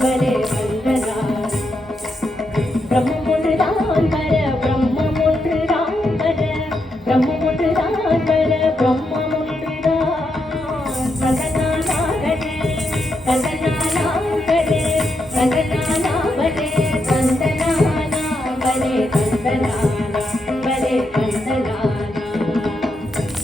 Let it.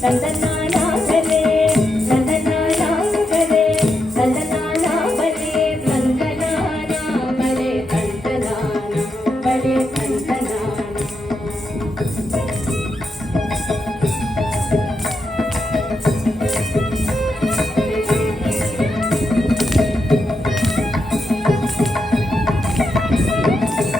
噔噔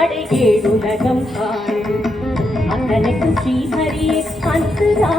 ஆடு ஏழுலகம் ஆடு அண்ணனுக்கு ஸ்ரீஹரியே அந்தரா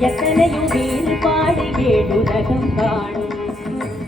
எத்தனையோ வேறுபாடு ஏழுலகம் காணும்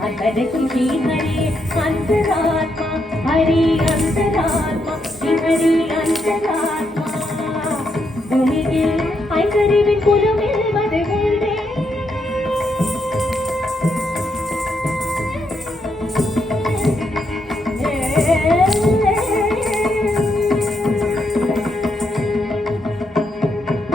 அத்தனுக்கு ஸ்ரீஹரியே அந்தராத்மா ஹரி அந்தராத்மா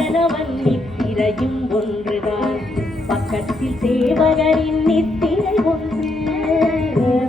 தேவனவன் நித்திரையும் ஒன்றுதான். பக்கத்தில் தேவகரின் நித்திரை ஒன்று.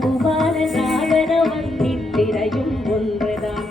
உபால நாகரவன் நித்திரையும் ஒன்றுதான்.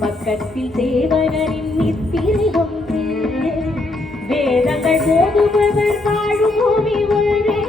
பக்கத்தில் தேவகரின் நித்திரை ஒன்று. வேதங்கள் போதுபவர் வாழும் பூமி ஒன்றே.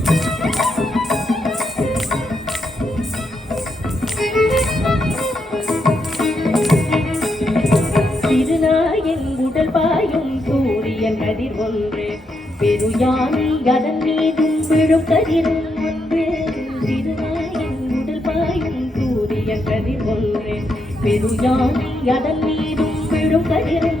அதன் மீதும் விழும் கதிரன்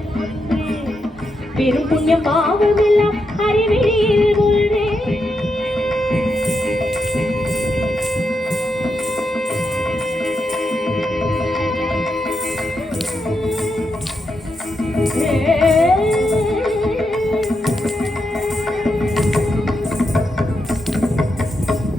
பெரும் புண்ணியம் பாவமெல்லாம் அறிவியல்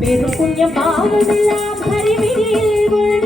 నిరుపుణ్య పావనలా భరిమిరే గుణ